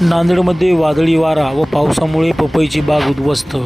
नांदेडमध्ये वादळी वारा व पावसामुळे पपईची बाग उद्ध्वस्त.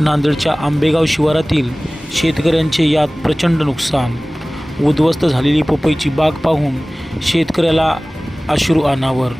नांदेडच्या आंबेगाव शिवारातील शेतकऱ्यांचे यात प्रचंड नुकसान. उद्ध्वस्त झालेली पपईची बाग पाहून शेतकऱ्याला अश्रू अनावर.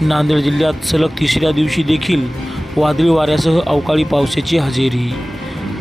नांदेड जिल्ह्यात सलग तिसऱ्या दिवशी देखील वादळी वाऱ्यासह अवकाळी पावसाची हजेरी.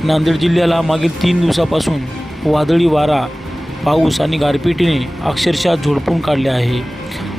नांदेड जिल्ह्याला मागील तीन दिवसापासून वादळी वारा पाऊस आणि गारपिटीने अक्षरशः झोडपून काढले आहे.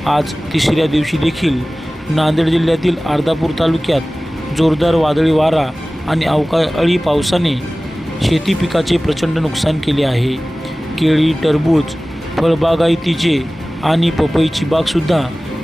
आज तिसऱ्या दिवशी देखील नांदेड जिल्ह्यातील अर्धापूर तालुक्यात जोरदार वादळी वारा आणि अवकाळी पावसाने शेती पिकाचे प्रचंड नुकसान केले आहे. केळी टरबूज फळबागायतीचे आणि पपईची बागसुद्धा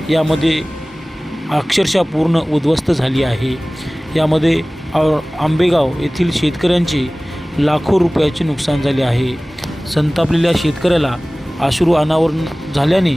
यामध्ये अक्षरशः पूर्ण उद्ध्वस्त झाली आहे. यामध्ये आंबेगाव येथील शेतकऱ्यांचे लाखो रुपयाचे नुकसान झाले आहे. संतापलेल्या शेतकऱ्याला अश्रू अनावरण झाल्याने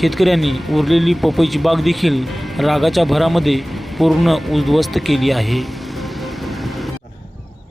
शेतकऱ्यांनी उरलेली पपईची बाग देखील रागाच्या भरामध्ये पूर्ण उद्ध्वस्त केली आहे.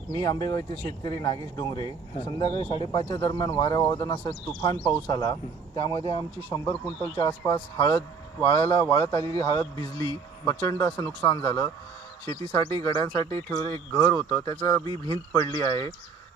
मी आंबेगाव येथील शेतकरी नागेश डोंगरे. संध्याकाळी साडेपाचच्या दरम्यान वाऱ्या वादनासह तुफान पाऊस आला. त्यामध्ये आमची शंभर क्विंटलच्या आसपास हळद वाळ्याला वाळत आलेली हळद भिजली. प्रचंड असं नुकसान झालं. शेतीसाठी गड्यांसाठी ठेवलं एक घर होतं. त्याचं बी भिंत पडली आहे.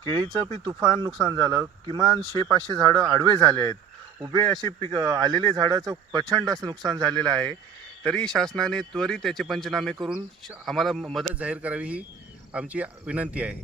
केळीचं बी तुफान नुकसान झालं. किमान शे पाचशे झाडं आडवे झाले आहेत. उभे असे पिक आलेले झाडाचं प्रचंड असं नुकसान झालेलं आहे. तरी शासनाने त्वरित त्याचे पंचनामे करून श- आम्हाला म- मदत जाहीर करावी ही आमची विनंती आहे.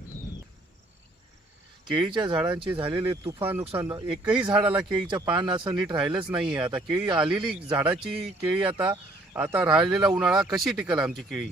केळीच्या झाडांचे झालेले तुफान नुकसान एकही झाडाला केळीचं पान असं नीट राहिलंच नाही आहे आता केळी आलेली झाडाची केळी आता आता राहिलेला उन्हाळा कशी टिकल आमची केळी?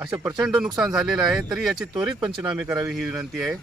असं प्रचंड नुकसान झालेलं आहे तरी याची त्वरित पंचनामे करावे ही विनंती आहे.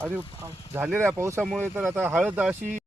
आणि झालेल्या पावसामुळे तर आता हळद अशी